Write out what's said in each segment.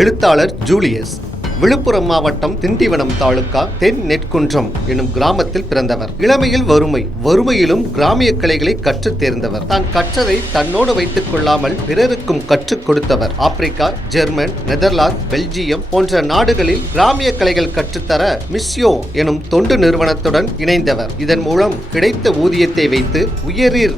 எழுத்தாளர் ஜூலியஸ். விழுப்புரம் மாவட்டம் திண்டிவனம் தாலுகா தென் நெற்குன்றம் எனும் கிராமத்தில் பிறந்தவர். இளமையில் வறுமை. வறுமையிலும் கிராமிய கலைகளை கற்றுத் தேர்ந்தவர். தான் கற்றதை தன்னோடு வைத்துக் கொள்ளாமல் பிறருக்கும் கற்றுக் கொடுத்தவர். ஆப்பிரிக்கா ஜெர்மன் நெதர்லாந்து பெல்ஜியம் போன்ற நாடுகளில் கிராமிய கலைகள் கற்றுத்தர மிஸ்யோ எனும் தொண்டு நிறுவனத்துடன் இணைந்தவர். இதன் மூலம் கிடைத்த ஊதியத்தை வைத்து உயரீர்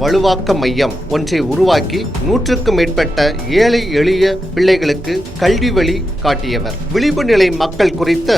வலுவாக்க மையம் ஒன்றை உருவாக்கி நூற்றுக்கும் மேற்பட்ட ஏழை எளிய பிள்ளைகளுக்கு கல்வி வழி காட்டியவர். விழிப்பு நிலை மக்கள் குறித்த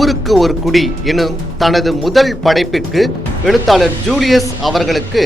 ஊருக்கு ஒரு குடி எனும் தனது முதல் படைப்பிற்கு எழுத்தாளர் ஜூலியஸ் அவர்களுக்கு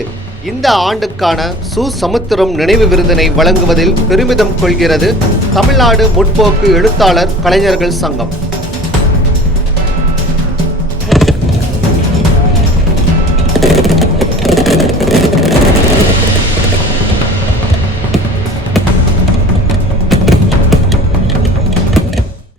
இந்த ஆண்டுக்கான சு சமுத்திரம் நினைவு விருதினை வழங்குவதில் பெருமிதம் கொள்கிறது தமிழ்நாடு முற்போக்கு எழுத்தாளர் கலைஞர்கள் சங்கம்.